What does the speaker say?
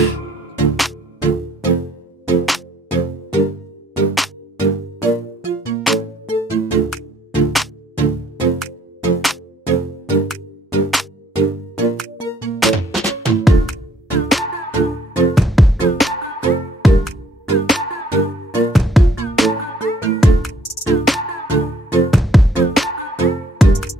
you